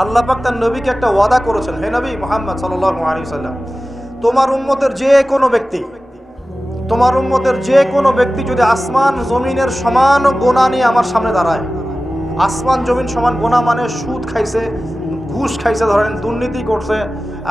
আল্লাহ পাক তার নবীকে একটা ওয়াদা করেছেন, হে নবী মোহাম্মদ আলাইহি সাল্লাম তোমার উম্মতের যে কোনো ব্যক্তি, তোমার উম্মতের যে কোনো ব্যক্তি যদি আসমান জমিনের সমান গোনা নিয়ে আমার সামনে দাঁড়ায়, আসমান জমিন সমান গোনা মানে সুদ খাইছে, ঘুষ খাইছে, ধরেন দুর্নীতি করছে,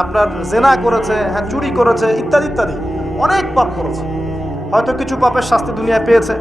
আপনার জেনা করেছে হ্যাঁ চুরি করেছে, ইত্যাদি ইত্যাদি, অনেক পাপ করেছে। হয়তো কিছু পাপের শাস্তি দুনিয়ায় পেয়েছে,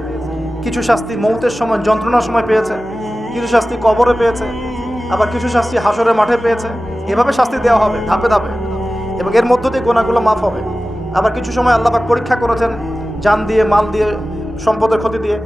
কিছু শাস্তি মৌতের সময়, যন্ত্রণার সময় পেয়েছে, কিছু শাস্তি কবরে পেয়েছে আবার কিছু শাস্তি হাসরের মাঠে পেয়েছে। এভাবে শাস্তি দেওয়া হবে, ধাপে ধাপে। এবং এর মধ্য দিয়ে গোনাগুলো মাফ হবে। আবার কিছু সময় আল্লাপাক পরীক্ষা করেছেন, জান দিয়ে, মাল দিয়ে, সম্পদের ক্ষতি দিয়ে।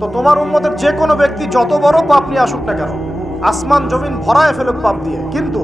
তো তোমার উন্মতের যে কোনো ব্যক্তি যত বড় পাপ নিয়ে আসুক না কেন, আসমান, জমিন ভরায় ফেলুক পাপ দিয়ে। কিন্তু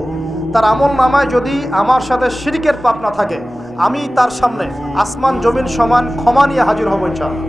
তার আমল নামায় যদি আমার সাথে শিরিকের পাপ না থাকে, আমি তার সামনে আসমান, জমিন সমান ক্ষমা নিয়ে হাজির হব ইনশাআল্লাহ।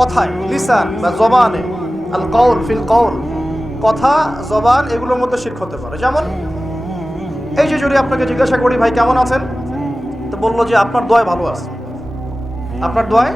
কথায়, লিসান বা জবানে আল কৌল ফিল কৌল কথা, জবান, এগুলোর মধ্যে শির্ক হতে পারে। যেমন, এই যে যদি আপনাকে জিজ্ঞাসা করি, ভাই, কেমন আছেন? তো বলল যে, আপনার দোয়ায় ভালো আছে। আপনার দোয়ায়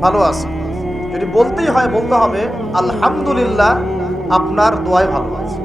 ভালো আছে। যদি বলতেই হয়, বলতে হবে, আলহামদুলিল্লাহ, আপনার দোয়ায় ভালো আছে।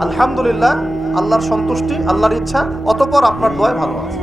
আলহামদুলিল্লাহ, আল্লাহর সন্তুষ্টি, আল্লাহর ইচ্ছা, অতপর আপনার দোয়ায় ভালো আছে।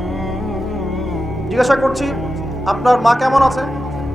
জিজ্ঞাসা করছি, আপনার মা কেমন আছে?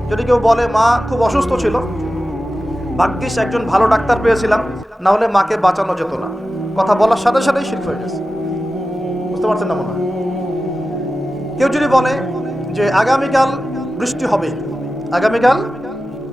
যদি কেউ বলে, মা খুব অসুস্থ ছিল। ভাগ্যিস একজন ভালো ডাক্তার পেয়েছিলাম, না হলে মাকে বাঁচানো যেত না। কথা বলার সাথে সাথেই শিল্প হয়ে গেছে। বুঝতে পারছেন না মনে হয়? কেউ যদি বলে যে আগামীকাল বৃষ্টি হবে, আগামীকাল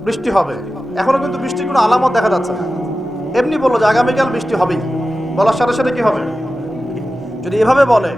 বৃষ্টি হবে, এখনও কিন্তু বৃষ্টির কোনো আলামত দেখা যাচ্ছে না। এমনি বলল যে আগামীকাল বৃষ্টি হবেই। বলার সাথে সাথে কি হবে? যদি এভাবে বলে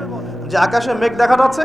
যে আকাশে মেঘ দেখা যাচ্ছে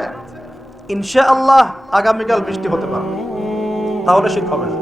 ইনশা আল্লাহ আগামীকাল বৃষ্টি হতে পারে। তাহলে শীত হবে না।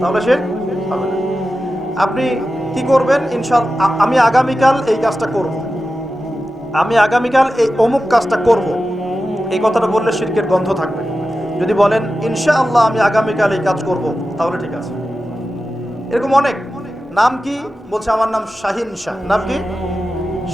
তাহলে শীত হবে না। আপনি কি করবেন? ইনশাল আমি আগামীকাল এই কাজটা করব। আমি আগামীকাল এই অমুক কাজটা করব। এই কথাটা বললে শিল্পের গন্ধ থাকবে। যদি বলেন ইনশা আল্লাহ আমি আগামীকাল এই কাজ করব, তাহলে ঠিক আছে। এরকম অনেক। নাম কি? বলছে আমার নাম শাহিন শাহ। নাম কি?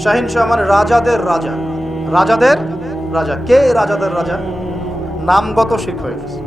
শাহিন শাহ মানে রাজাদের রাজা। রাজাদের রাজা। কে রাজাদের রাজা? নামগত শিখ হয়ে গেছে।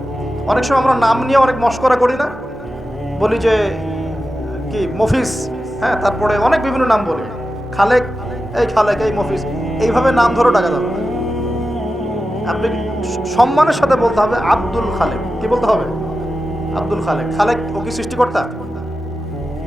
অনেক সময় আমরা নাম নিয়ে অনেক মস্করা করি না। বলি যে কি মফিস হ্যাঁ তারপরে অনেক বিভিন্ন নাম বলি। খালেক, এই খালেক, এই মফিস এইভাবে নাম ধরে ডাকা যাবে আপনি সম্মানের সাথে বলতে হবে আব্দুল খালেক। কি বলতে হবে? আব্দুল খালেক। খালেক, ও কি সৃষ্টিকর্তা?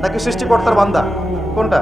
নাকি সৃষ্টিকর্তার বান্দা? কোনটা?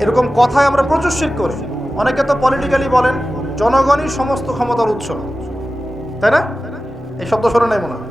এরকম কথায় আমরা প্রচুর শির করি। অনেকে তো পলিটিক্যালি বলেন, জনগণই সমস্ত ক্ষমতার উৎস। তাই না? এই শব্দ শোনে নাই মনে হয়।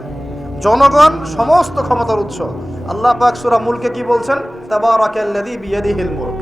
জনগণ সমস্ত ক্ষমতার উৎস। আল্লাহ পাক সূরা মুলকে কি বলছেন? তাবারাকাল্লাযী বিয়াদিহিল মুলক।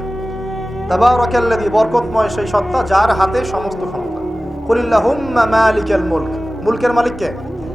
তাবারাকাল্লাযী, বরকতময় সেই সত্তা যার হাতে সমস্ত ক্ষমতা। কুলিল্লাহুম্মা মালিকাল মুলক। মুলকের মালিক কে?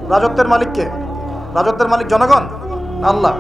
রাজত্বের মালিক কে? রাজত্বের মালিক জনগণ? আল্লাহ।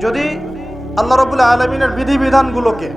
যদি আল্লাহ রবুল্লা আলমিনের বিধিবিধানগুলোকে,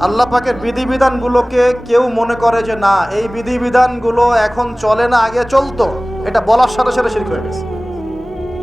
আল্লাহ পাকের বিধিবিধানগুলোকে কেউ মনে করে যে না, এই বিধিবিধানগুলো এখন চলে না, আগে চলতো, এটা বলার সাথে সাথে শিরক হয়ে গেছে।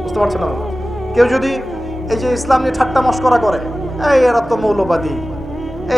বুঝতে পারছেন না? কেউ যদি এই যে ইসলাম নিয়ে ঠাট্টা মস্করা করে, এই এরা তো মৌলবাদী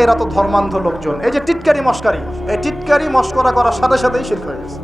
এরা তো ধর্মান্ধ লোকজন, এই যে টিটকারি মস্কারি, এই টিটকারি মস্করা করার সাথে সাথেই শিরক হয়ে গেছে।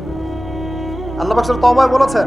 আল্লাহ পাক তবায় বলেছেন,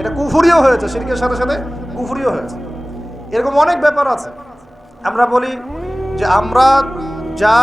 এটা কুফুরিও হয়েছে, শিরকের সাথে সাথে কুফুরিও হয়েছে। এরকম অনেক ব্যাপার আছে। আমরা বলি যে আমরা যা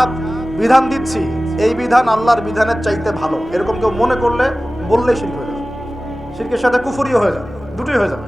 বিধান দিচ্ছি, এই বিধান আল্লাহর বিধানের চাইতে ভালো। এরকম কেউ মনে করলে বললেই শিল্প হয়ে যাবে। শিল্পের সাথে কুফুরিও হয়ে যাবে, দুটোই হয়ে যাবে।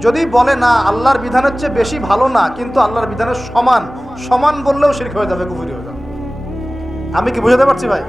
যদি বলে না, আল্লাহর বিধানের চেয়ে বেশি ভালো না, কিন্তু আল্লাহর বিধানের সমান সমান বললেও শির্ক হয়ে যাবে, কুফুরি হয়ে যাবে। আমি কি বুঝাতে পারছি ভাই?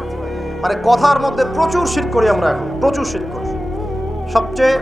মানে কথার মধ্যে প্রচুর শির করি আমরা এখন, প্রচুর শির করি। সবচেয়ে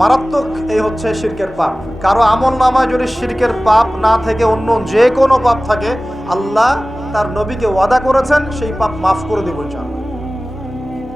মারাত্মক এই হচ্ছে শিরকের পাপ। কারও আমল নামায় যদি শিরকের পাপ না থেকে অন্য যে কোনো পাপ থাকে, আল্লাহ তার নবীকে ওয়াদা করেছেন, সেই পাপ মাফ করে দেব ইনশাআল্লাহ।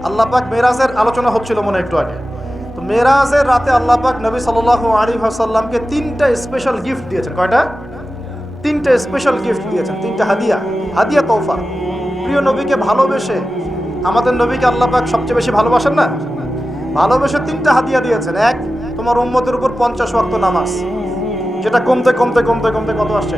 আল্লাহ পাক মেরাজের আলোচনা হচ্ছিল মনে একটু আগে। তো মেরাজের রাতে আল্লাহ পাক নবী সাল্লাল্লাহু আলী সাল্লামকে তিনটা স্পেশাল গিফট দিয়েছেন। কয়টা? তিনটা স্পেশাল গিফট দিয়েছেন। তিনটা হাদিয়া। হাদিয়া তৌফা প্রিয় নবীকে ভালোবেসে আমাদের নবীকে আল্লাহ পাক সবচেয়ে বেশি ভালোবাসেন না? ভালোবেসে তিনটা হাদিয়া দিয়েছেন। এক, তোমার উম্মতের উপর পঞ্চাশ ওয়াক্ত নামাজ। যেটা কমতে কমতে কমতে কমতে কত আসছে?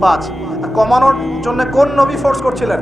পাঁচ। কমানোর জন্য কোন নবী ফোর্স করছিলেন?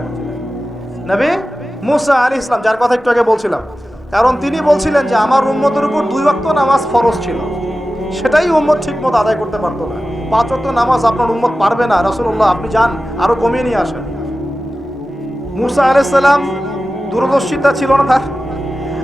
নবী মুসা আলী ইসলাম যার কথা একটু আগে বলছিলাম। কারণ তিনি বলছিলেন যে আমার উম্মতের উপর দুই ওয়াক্ত নামাজ ফরজ ছিল। সেটাই উম্মত ঠিক মতো আদায় করতে পারতো না। পাঁচ ওয়াক্ত নামাজ আপনার উম্মত পারবে না। রসুল্লাহ আপনি যান, আরও কমিয়ে নিয়ে আসেন। মুসা আলাইসাল্লাম দূরদর্শিতা ছিল না তার।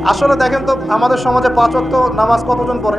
আসলে দেখেন তো, আমাদের সমাজে পাঁচ ওয়াক্ত নামাজ কতজন পড়ে?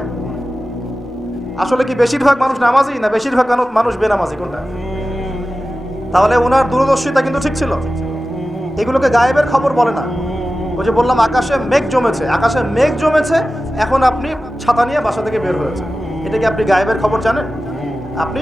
আসলে কি বেশিরভাগ মানুষ নামাজি, না বেশিরভাগ মানুষ বেনামাজি? কোনটা? তাহলে ওনার দূরদর্শিতা কিন্তু ঠিক ছিল। এগুলোকে গায়েবের খবর বলে না। ওই যে বললাম, আকাশে মেঘ জমেছে, আকাশে মেঘ জমেছে, এখন আপনি ছাতা নিয়ে বাসা থেকে বের হয়েছে এটা কি আপনি গায়েবের খবর জানেন? আপনি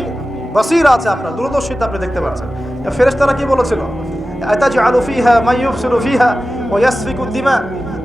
বসির আছে আপনার দূরদর্শিতা আপনি দেখতে পাচ্ছেন। ফেরেশতারা কি বলেছিল?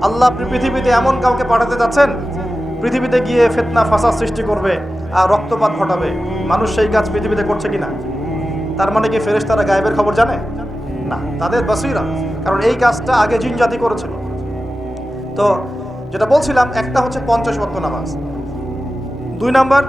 আল্লাহ আপনি পৃথিবীতে এমন কাউকে পাঠাতে যাচ্ছেন, পৃথিবীতে গিয়ে ফিতনা, ফাসাদ সৃষ্টি করবে আর রক্তপাত ঘটাবে। মানুষ সেই কাজ পৃথিবীতে করছে কিনা? তার মানে কি ফেরেশতারা গায়েবের খবর জানে? না, তাদের বসিরা। কারণ এই কাজটা আগে জিন জাতি করেছিল। তো যেটা বলছিলাম, একটা হচ্ছে পঞ্চাশ ওয়াক্ত নামাজ। দুই নাম্বার,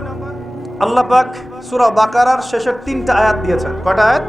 আল্লাহ পাক সূরা বাকারার শেষের তিনটা আয়াত দিয়েছেন। কয়টা আয়াত?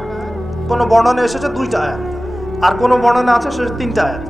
কোনো বর্ণনা এসেছে? দুইটা আয়াত। আর কোনো বর্ণনা আছে? শেষের তিনটা আয়াত।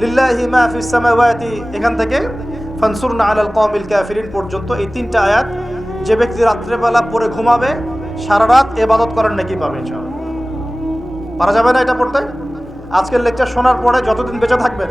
লিল্লাহি মা ফিস সামাওয়াতি, এখান থেকে, ফানসুরনা আলাল কওমিল কাফিরিন পর্যন্ত এই তিনটা আয়াত, যে ব্যক্তি রাত্রেবেলা পড়ে ঘুমাবে, সারা রাত এবাদত করার নাকি পাবে পারা যাবে না এটা পড়তে? আজকের লেকচার শোনার পরে যতদিন বেঁচে থাকবেন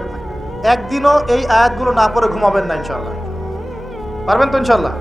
একদিনও এই আয়াতগুলো না পড়ে ঘুমাবেন না ইনশাল্লাহ পারবেন তো ইনশাল্লাহ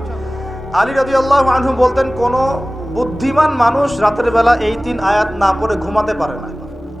আলী রাজি আল্লাহ আনহু বলতেন, কোনো বুদ্ধিমান মানুষ রাতের বেলা এই তিন আয়াত না পড়ে ঘুমাতে পারে না।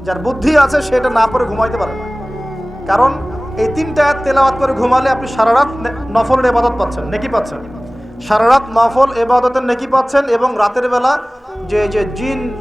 যার বুদ্ধি আছে সেটা না পড়ে ঘুমাইতে পারে না। কারণ এই তিনটা আয়াত তেলাওয়াত করে ঘুমালে আপনি সারা রাত নে- নফলের এবাদত পাচ্ছেন। নেকি পাচ্ছেন? সারা রাত নফল এবাদতের নেকি পাচ্ছেন এবং রাতের বেলা যে যে জিন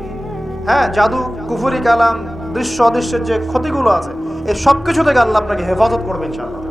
হ্যাঁ জাদু, কুফুরি কালাম দৃশ্য অদৃশ্যের যে ক্ষতিগুলো আছে, এই সব কিছু থেকে আল্লাহ আপনাকে হেফাজত করবে ইনশাআল্লাহ।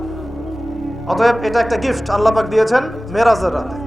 অতএব এটা একটা গিফট আল্লাহ পাক দিয়েছেন মেরাজের রাতে।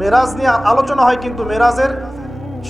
মেরাজ নিয়ে আলোচনা হয় কিন্তু মেরাজের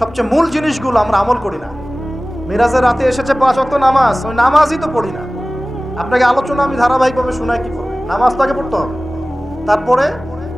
সবচেয়ে মূল জিনিসগুলো আমরা আমল করি না। মেরাজের রাতে এসেছে পাঁচ অক্ত নামাজ, ওই নামাজই তো পড়ি না। আপনাকে আলোচনা আমি ধারাবাহিকভাবে শোনাই কি করব? নামাজ তাকে পড়তে হবে। তারপরে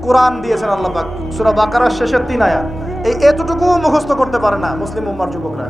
কোরআন দিয়েছেন আল্লাহ পাক, সূরা বাকারার শেষের তিন আয়াত। এই এতটুকু মুখস্থ করতে পারে না মুসলিম উম্মার যুবকরা।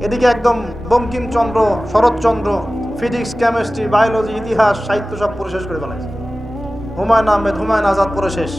এদিকে একদম Bankimchandra, Saratchandra, physics, chemistry, biology, ইতিহাস, সাহিত্য সব পড়ে শেষ করে ফেলাইছে। হুমায়ুন আহমেদ, হুমায়ুন আজাদ পড়ে শেষ।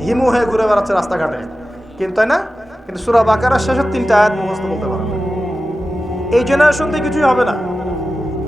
হিমু হয়ে ঘুরে বেড়াচ্ছে রাস্তাঘাটে। কিন্তু তাই না? কিন্তু সুরা বাকারার শেষের তিনটা আয়াত মুখস্থ করতে পারে এই জেনারেশন দিয়ে কিছুই হবে না।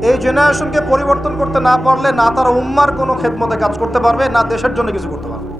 এই জেনারেশনকে পরিবর্তন করতে না পারলে না তারা উম্মার কোনো খেদমতে কাজ করতে পারবে, না দেশের জন্য কিছু করতে পারবে।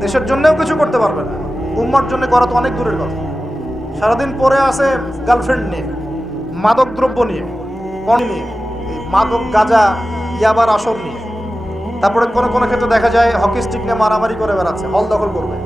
দেশের জন্যও কিছু করতে পারবে না। উম্মার জন্য করা তো অনেক দূরের কথা। সারাদিন পরে আসে গার্লফ্রেন্ড নিয়ে, মাদক দ্রব্য নিয়ে, পণ নিয়ে মাদক, গাঁজা, ইয়াবার আসর নিয়ে। তারপরে কোনো কোনো ক্ষেত্রে দেখা যায় হকি স্টিক নিয়ে মারামারি করে বেড়াচ্ছে হল দখল করবে।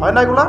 হয় না এগুলা?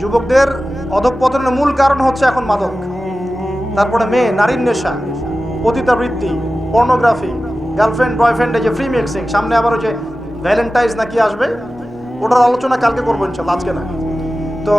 যুবকদের অধঃপতনের মূল কারণ হচ্ছে এখন মাদক। তারপরে মেয়ে, নারীর নেশা, পতিতাবৃত্তি পর্নোগ্রাফি গার্লফ্রেন্ড বয়ফ্রেন্ডে যে ফ্রি মিক্সিং সামনে আবার যে ভ্যালেন্টাইজ নাকি আসবে, ওটার আলোচনা কালকে করব ইনশাল্লাহ, আজকে না। তো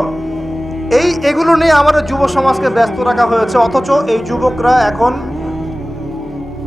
এই এগুলো নিয়ে আমাদের যুব সমাজকে ব্যস্ত রাখা হয়েছে, অথচ এই যুবকরা এখন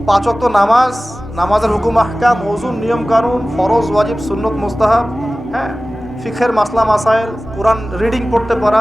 পাঁচত্ব নামাজ, নামাজের হুকুম, আহকাম মৌজুন নিয়ম কানুন, ফরজ, ওয়াজিব, সুন্নত, মুস্তাহাব হ্যাঁ ফিখের মাসলা মাসাইল কোরআন রিডিং পড়তে পারা,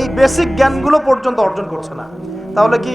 এই বেসিক জ্ঞানগুলো পর্যন্ত অর্জন করছে না। তাহলে কি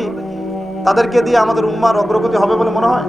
তাদেরকে দিয়ে আমাদের উম্মার অগ্রগতি হবে বলে মনে হয়?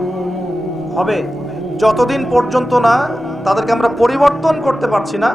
হবে। যতদিন পর্যন্ত না তাদেরকে আমরা পরিবর্তন করতে পারছি না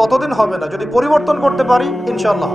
ততদিন হবে না। যদি পরিবর্তন করতে পারি ইনশাল্লাহ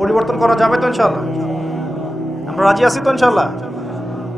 পরিবর্তন করা যাবে তো ইনশাল্লাহ আমরা রাজি আছি তো ইনশাল্লাহ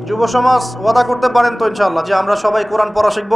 যুব সমাজ ওয়াদা করতে পারেন তো ইনশাল্লাহ যে আমরা সবাই কোরআন পড়া শিখব,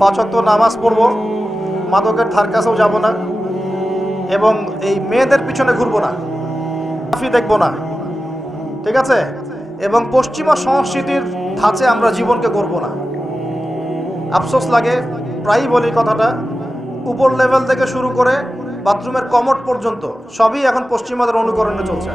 পাঁচ ওয়াক্ত নামাজ পড়ব, মাদকের ধার কাছেও যাব না এবং এই মেয়েদের পিছনে ঘুরবো না কাফি দেখব না। ঠিক আছে? এবং পশ্চিমা সংস্কৃতির ধাঁচে আমরা জীবনকে করব না। আফসোস লাগে, প্রায়ই বলি কথাটা। উপর লেভেল থেকে শুরু করে বাথরুমের কমোড পর্যন্ত সবই এখন পশ্চিমাদের অনুকরণে চলছে।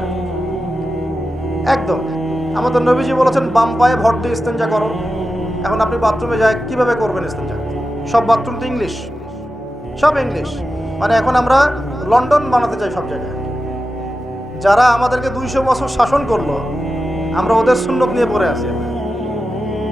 একদম। আমাদের নবীজি বলেছেন, বাম পায়ে ভর দিয়ে ইস্তেঞ্জা করো। এখন আপনি বাথরুমে যায় কীভাবে করবেন ইস্তেঞ্জা? সব বাথরুম তো ইংলিশ। সব ইংলিশ। মানে এখন আমরা লন্ডন বানাতে চাই সব জায়গায়। যারা আমাদেরকে দুইশো বছর শাসন করল, আমরা ওদের সুন্নত নিয়ে পড়ে আছি।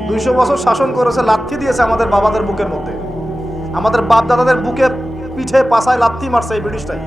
দুইশো বছর শাসন করেছে, লাথি দিয়েছে আমাদের বাবাদের বুকের মধ্যে। আমাদের বাপ দাদাদের বুকে পিঠে পাশায় লাথি মারছে এই ব্রিটিশটাই।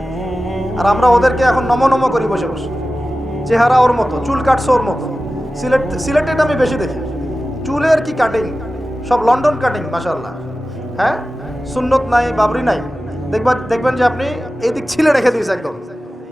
আর আমরা ওদেরকে এখন নম নম করি বসে বসে। চেহারা ওর মতো, চুল কাটছে ওর মতো। সিলেট সিলেটেড আমি বেশি দেখি। চুলের কি কাটিং সব লন্ডন কাটিং মাসাল্লাহ হ্যাঁ? সুন্নত নাই, বাবরি নাই। দেখবেন দেখবেন যে আপনি এদিক ছিলে রেখে দিয়েছে একদম।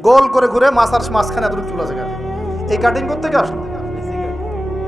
গোল করে ঘুরে মাথার মাঝখানে এতটুকু চুল আছে এই কাটিং করতে কে আসলো?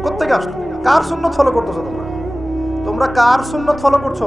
কোথেকে আসলো? কার সুন্নত ফলো করতেছো তোমরা? তোমরা কার সুন্নত ফলো করছ?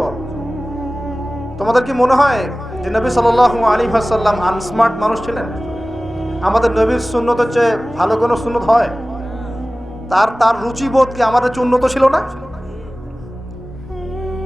তোমাদের কি মনে হয় যে নবী সাল আলী সাল্লাম আনস্মার্ট মানুষ ছিলেন? আমাদের নবীর সুন্নত হচ্ছে ভালো কোনো সুন্নত হয়? তার তার রুচিবোধ কি আমাদের চেয়ে উন্নত ছিল না?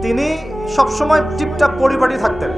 তিনি সবসময় টিপটাপ পরিপাটি থাকতেন।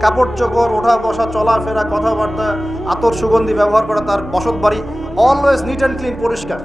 কাপড় চোপড়, ওঠা বসা, চলাফেরা, কথাবার্তা, আতর সুগন্ধি ব্যবহার করা তার বসত বাড়ি অলওয়েজ নিট অ্যান্ড ক্লিন পরিষ্কার।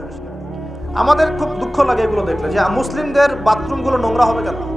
আমাদের খুব দুঃখ লাগে এগুলো দেখলে যে মুসলিমদের বাথরুমগুলো নোংরা হবে কেন?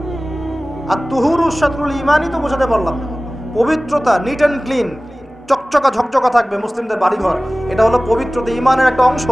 আর তুহুরু শাত্রুল ইমানই তো বোঝাতে পারলাম না। পবিত্রতা নিট অ্যান্ড ক্লিন চকচকা ঝকচকা থাকবে মুসলিমদের বাড়িঘর। এটা হলো পবিত্রতা ইমানের একটা অংশ।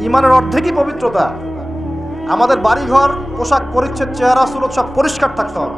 ইমানের অর্ধেকই পবিত্রতা? আমাদের বাড়িঘর, পোশাক পরিচ্ছেদ, চেহারা, সুরত সব পরিষ্কার থাকতে হবে।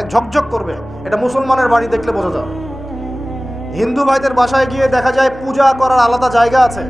এক ঝকঝক করবে, এটা মুসলমানের বাড়ি দেখলে বোঝা যাবে। হিন্দু ভাইদের বাসায় গিয়ে দেখা যায় পূজা করার আলাদা জায়গা আছে।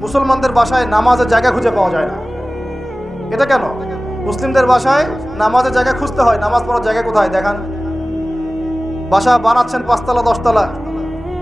মুসলমানদের বাসায় নামাজের জায়গা খুঁজে পাওয়া যায় না। এটা কেন? মুসলিমদের বাসায় নামাজের জায়গা খুঁজতে হয়। নামাজ পড়ার জায়গা কোথায়? দেখান। বাসা বানাচ্ছেন পাঁচতলা, দশতলা।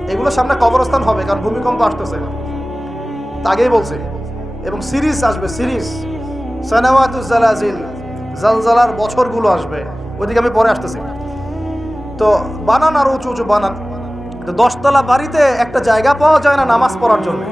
এগুলো সামনে কবরস্থান হবে, কারণ ভূমিকম্প আসতেছে। তা আগেই বলছে। এবং সিরিজ আসবে, সিরিজ। সানাওয়াতুজালাজিল জালজালার বছরগুলো আসবে। ওইদিকে আমি পরে আসতেছি। তো বানান আর উঁচু উঁচু বানান। দশতলা বাড়িতে একটা জায়গা পাওয়া যায় না নামাজ পড়ার জন্য।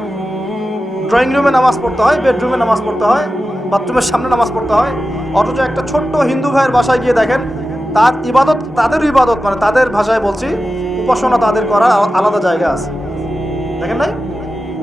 ড্রয়িং রুমে নামাজ পড়তে হয়, বেডরুমে নামাজ পড়তে হয়। বাথরুমের সামনে নামাজ পড়তে হয়। অথচ একটা ছোট্ট হিন্দু ভাইয়ের বাসায় গিয়ে দেখেন, তার ইবাদত, তাদের ইবাদত মানে তাদের ভাষায় বলছি, উপাসনা তাদের করা আলাদা জায়গা আছে। দেখেন নাই?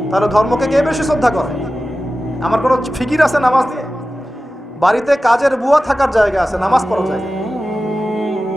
তাহলে ধর্মকে কে বেশি শ্রদ্ধা করে? আমার কোনো ফিকির আছে নামাজ দিয়ে বাড়িতে কাজের বুয়া থাকার জায়গা আছে, নামাজ পড়ার জায়গা।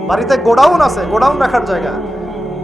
বাড়িতে গোডাউন আছে, গোডাউন রাখার জায়গা।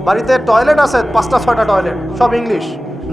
বাড়িতে টয়লেট আছে, পাঁচটা, ছয়টা টয়লেট, সব ইংলিশ,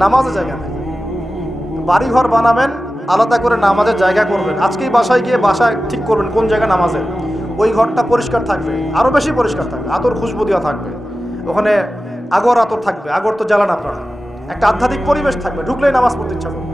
নামাজের জায়গা নেই। বাড়ি ঘর বানাবেন আলাদা করে নামাজের জায়গা করবেন। আজকেই বাসায় গিয়ে বাসায় ঠিক করবেন কোন জায়গা নামাজে ওই ঘরটা পরিষ্কার থাকবে আরও বেশি পরিষ্কার থাকবে, আতর খুশবু দেওয়া থাকবে। ওখানে আগর আতর থাকবে, আগর তো জ্বালান আপনারা। একটা আধ্যাত্মিক পরিবেশ থাকবে, ঢুকলেই নামাজ পড়তে ইচ্ছা করবে।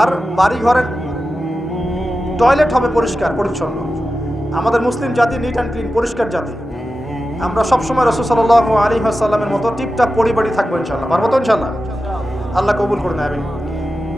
আর বাড়ি ঘরের টয়লেট হবে পরিষ্কার, পরিচ্ছন্ন। আমাদের মুসলিম জাতি নিট অ্যান্ড ক্লিন পরিষ্কার জাতি। আমরা সবসময় রসুল সাল্লাহ আলী সাল্লামের মতো টিপটাপ পরিবারই থাকব ইনশাল্লাহ পারব তো ইনশাল্লাহ আল্লাহ কবুল করে নেয়, আমিন।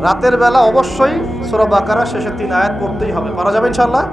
রাতের বেলা অবশ্যই সোরা বাকারা শেষে তিন আয়াত পড়তেই হবে। পারা যাবে ইনশাল্লাহ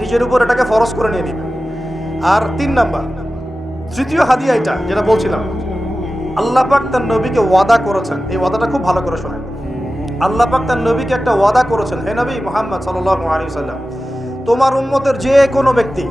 নিজের উপর এটাকে ফরজ করে নিয়ে নিবে। আর তিন নাম্বার, তৃতীয় হাদিয়া এটা, যেটা বলছিলাম। আল্লাহ পাক তার নবীকে ওয়াদা করেছেন। এই ওয়াদাটা খুব ভালো করে শোনেন। আল্লাহ পাক তার নবীকে একটা ওয়াদা করেছেন, হে নবী মোহাম্মদ সাল্লাম তোমার উম্মতের যে কোনো ব্যক্তি,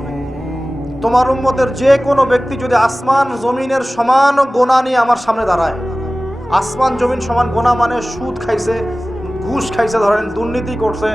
তোমার উম্মতের যে কোনো ব্যক্তি যদি আসমান জমিনের সমান গোনা নিয়ে আমার সামনে দাঁড়ায় আসমান জমিন সমান গোনা মানে সুদ খাইছে, ঘুষ খাইছে, ধরেন দুর্নীতি করছে,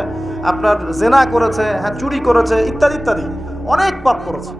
আপনার জেনা করেছে হ্যাঁ চুরি করেছে, ইত্যাদি ইত্যাদি। অনেক পাপ করেছে।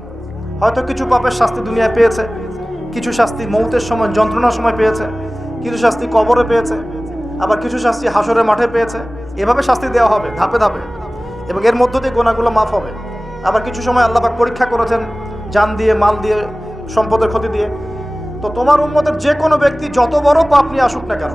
হয়তো কিছু পাপের শাস্তি দুনিয়ায় পেয়েছে, কিছু শাস্তি মৌতের সময়, যন্ত্রণার সময় পেয়েছে, কিছু শাস্তি কবরে পেয়েছে, আবার কিছু শাস্তি হাসরের মাঠে পেয়েছে। এভাবে শাস্তি দেওয়া হবে, ধাপে ধাপে। এবং এর মধ্য দিয়ে গোনাগুলো মাফ হবে। আবার কিছু সময় আল্লাপাক পরীক্ষা করেছেন, জান দিয়ে, মাল দিয়ে, সম্পদের ক্ষতি দিয়ে। তো তোমার উন্মতের যে কোনো ব্যক্তি যত বড় পাপ নিয়ে আসুক না কেন,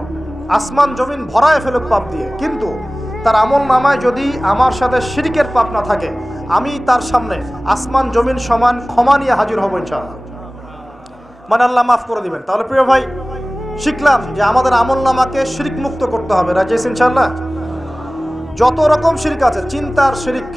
আসমান জমিন ভরায় ফেলুক পাপ দিয়ে। কিন্তু তার আমল নামায় যদি আমার সাথে শিরিকের পাপ না থাকে, আমি তার সামনে আসমান জমিন সমান ক্ষমা নিয়ে হাজির হব ইনশাআল্লাহ। মানে আল্লাহ মাফ করে দিবেন। তাহলে প্রিয় ভাই, শিখলাম যে আমাদের আমল নামাকে শিরিক মুক্ত করতে হবে। রাজেশ ইনশাআল্লাহ? যত রকম শিরিক আছে, চিন্তার শিরিক,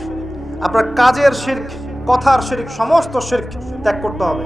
আপনার কাজের শির্ক, কথার শিরিক, সমস্ত শির্ক ত্যাগ করতে হবে।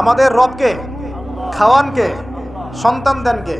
আমাদের রবকে খাওয়ানকে সন্তান দেনকে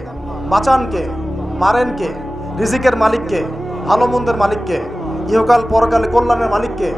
বাঁচানকে, মারেনকে, রিজিকের মালিককে ভালো মন্দের মালিককে, ইহকাল পরকালে কল্যাণের মালিককে,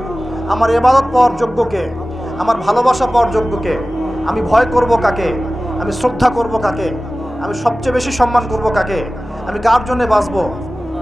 আমার এবাদত পাওয়ার যোগ্যকে, আমার ভালোবাসা পাওয়ার যোগ্যকে, আমি ভয় করব কাকে? আমি শ্রদ্ধা করব কাকে? আমি সবচেয়ে বেশি সম্মান করব কাকে? আমি কার জন্যে বাঁচবো?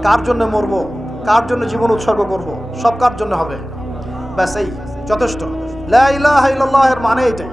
কার জন্য মরবো? কার জন্য জীবন উৎসর্গ করব? সব কার জন্য হবে? ব্যাস, এই যথেষ্ট। লা ইলাহা ইল্লাল্লাহের মানে এটাই।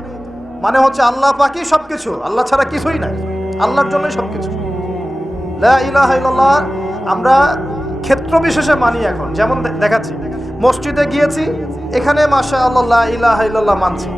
মানে হচ্ছে আল্লাহ পাকই সব কিছু আল্লাহ ছাড়া কিছুই নাই। আল্লাহর জন্যই সব কিছু আমরা ক্ষেত্র বিশেষে মানি এখন। যেমন দেখাচ্ছি, মসজিদে গিয়েছি, এখানে মাসা আল্লাহ লা ইলাহা ইল্লাল্লাহ মানছি।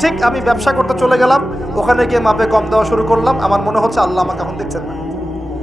ঠিক আমি ব্যবসা করতে চলে গেলাম, ওখানে গিয়ে মাপে কম দেওয়া শুরু করলাম, আমার মনে হচ্ছে আল্লাহ আমাকে এখন দেখছেন না।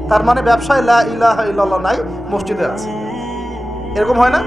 তার মানে ব্যবসায় লা ইলাহা ইল্লাল্লাহ নাই, মসজিদে আছে। এরকম হয় না?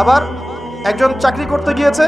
আবার একজন চাকরি করতে গিয়েছে,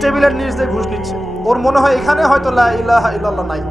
টেবিলের নিচ দিয়ে ঘুষ নিচ্ছে। ওর মনে হয় এখানে হয়তো লা ইল্লাল্লাহ নাই।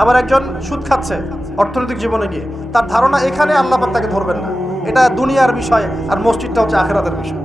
আবার একজন সুদ খাচ্ছে অর্থনৈতিক জীবনে গিয়ে। তার ধারণা এখানে আল্লাহ তাকে ধরবেন না। এটা দুনিয়ার বিষয় আর মসজিদটা হচ্ছে আখেরাতের বিষয়।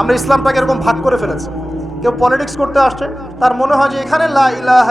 আমরা ইসলামটাকে এরকম ভাগ করে ফেলেছি। কেউ পলিটিক্স করতে আসছে, তার মনে হয় যে এখানে লা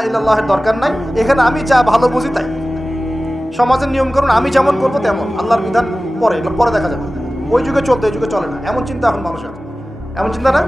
ইল্লাল্লাহের দরকার নাই, এখানে আমি যা ভালো বুঝি তাই। সমাজের নিয়মকানুন আমি যেমন করব তেমন, আল্লাহর বিধান পরে পরে দেখা যাবে। ওই যুগে চলতে, এই যুগে চলে না। এমন চিন্তা এখন মানুষের। এমন চিন্তা না?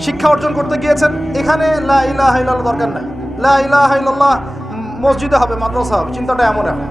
শিক্ষা অর্জন করতে গিয়েছেন এখানে লা ইলাহা ইল্লাল্লাহ দরকার নাই। লা ইলাহা ইল্লাল্লাহ উম, মসজিদে হবে মাদ্রাসা হবে চিন্তাটা এমন এখন।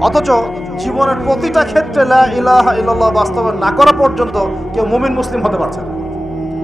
অথচ জীবনের প্রতিটা ক্ষেত্রে লা ইলাহা ইল্লাল্লাহ বাস্তবায়ন না করা পর্যন্ত কেউ মুমিন মুসলিম হতে পারছে না।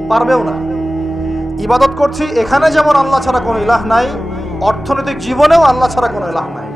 পারবেও না। ইবাদত করছি এখানে যেমন আল্লাহ ছাড়া কোনো ইলাহ নাই অর্থনৈতিক জীবনেও আল্লাহ ছাড়া কোনো ইলাহ নাই।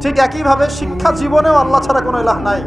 ঠিক একইভাবে শিক্ষা জীবনেও আল্লাহ ছাড়া কোনো এলাহ নাই।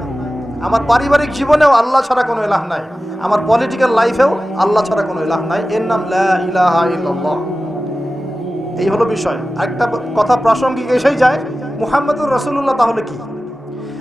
আমার পারিবারিক জীবনেও আল্লাহ ছাড়া কোনো এলাহ নাই। আমার পলিটিক্যাল লাইফেও আল্লাহ ছাড়া কোনো এলাহ নাই। এর নাম এই হলো বিষয়। একটা কথা প্রাসঙ্গিক এসেই যায়, মুহাম্মদুর রসুল্লাহ তাহলে কি?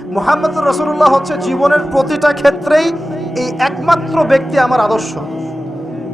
মুহাম্মদুর রসুল্লাহ হচ্ছে জীবনের প্রতিটা ক্ষেত্রেই এই একমাত্র ব্যক্তি আমার আদর্শ।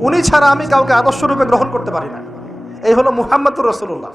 উনি ছাড়া আমি কাউকে আদর্শ রূপে গ্রহণ করতে পারি না। এই হলো মুহাম্মদুর রসুল্লাহ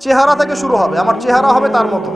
চেহারা থেকে শুরু হবে। আমার চেহারা হবে তার মতো।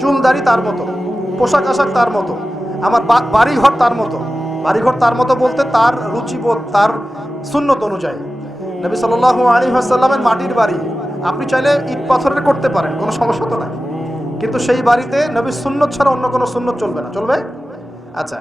চুলদারি তার মতো। পোশাক আশাক তার মতো। আমার বাড়িঘর তার মতো। বাড়িঘর তার মতো বলতে তার রুচিবোধ, তার সুন্নত অনুযায়ী। নবী সাল্লাহ আলী আসাল্লামের মাটির বাড়ি। আপনি চাইলে ইট পাথরের করতে পারেন, কোনো সমস্যা তো নাই। কিন্তু সেই বাড়িতে নবী সুন্নত ছাড়া অন্য কোনো সুন্নত চলবে না। চলবে? আচ্ছা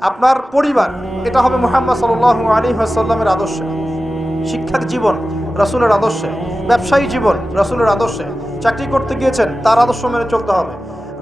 আপনার পরিবার, এটা হবে মোহাম্মদ সাল্লাহ আলী আসাল্লামের আদর্শে। শিক্ষার জীবন, রসুলের আদর্শে। ব্যবসায়ী জীবন, রসুলের আদর্শে। চাকরি করতে গিয়েছেন, তার আদর্শ মেনে চলতে হবে।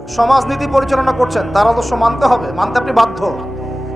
সমাজনীতি পরিচালনা করছেন, তার আদর্শ মানতে হবে, মানতে আপনি বাধ্য।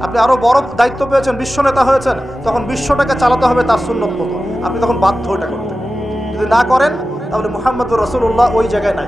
আপনি আরও বড় দায়িত্ব পেয়েছেন, বিশ্ব নেতা হয়েছেন, তখন বিশ্বটাকে চালাতে হবে তার সুন্নত মতো। আপনি তখন বাধ্য এটা করতে। যদি না করেন, তাহলে মুহাম্মদুর রসুল্লাহ ওই জায়গায় নাই।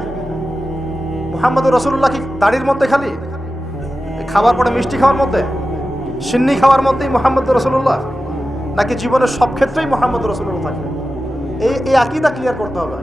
মুহাম্মদুর রসুল্লাহ কি দাড়ির মধ্যে খালি? খাবার পরে মিষ্টি খাওয়ার মধ্যে? সিন্নি খাওয়ার মধ্যেই মোহাম্মদ রসুল্লাহ নাকি জীবনের সব ক্ষেত্রেই মোহাম্মদ রসুল্লাহ থাকবে এই এই আকিদা ক্লিয়ার করতে হবে।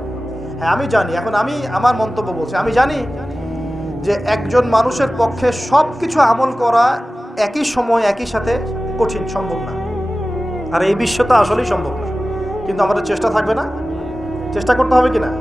হ্যাঁ আমি জানি, এখন আমি আমার মন্তব্য বলছি। আমি জানি যে একজন মানুষের পক্ষে সব কিছু আমল করা একই সময়, একই সাথে কঠিন সম্ভব না। আর এই বিশ্বটা আসলেই সম্ভব না। কিন্তু আমাদের চেষ্টা থাকবে না? চেষ্টা করতে হবে কি না?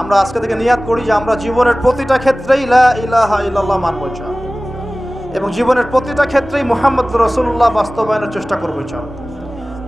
আমরা আজকে থেকে নিয়াত করি যে আমরা জীবনের প্রতিটা ক্ষেত্রেই ইলাহা ইল্লাল্লাহ মানব ইনশাআল্লাহ। এবং জীবনের প্রতিটা ক্ষেত্রেই মোহাম্মদ রসুল্লাহ বাস্তবায়নের চেষ্টা করব চল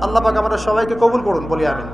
আল্লাহ পাক আমাদের সবাইকে কবুল করুন, বলি আমি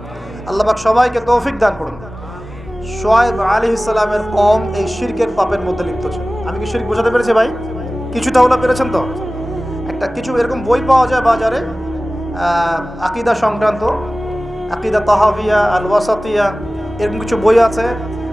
আল্লাহ পাক সবাইকে তৌফিক দান করুন। সোয়েব আলী ইসলামের কম এই শিরকের পাপের মধ্যে লিপ্ত ছিল। আমি কি শিরক বোঝাতে পেরেছি ভাই? কিছুটা হলো পেরেছেন তো? একটা কিছু এরকম বই পাওয়া যায় বাজারে আকিদা সংক্রান্ত, আকিদা তাহাবিয়া আল ওয়াসাতিয়া এরকম কিছু বই আছে।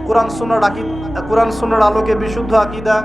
কোরআন সুন্নার আকিদ কোরআন সুন্নার আলোকে বিশুদ্ধ আকিদা,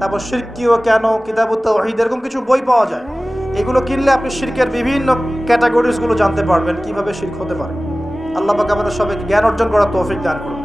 তারপর শিরকিও কেন কিতাবুত ওহিদ এরকম কিছু বই পাওয়া যায়। এগুলো কিনলে আপনি শিরকের বিভিন্ন ক্যাটাগরিজগুলো জানতে পারবেন, কীভাবে শিরক হতে পারে। আল্লাহ পাক আমাদের সবাইকে জ্ঞান অর্জন করার তৌফিক দান করুন।